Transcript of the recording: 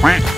Quack.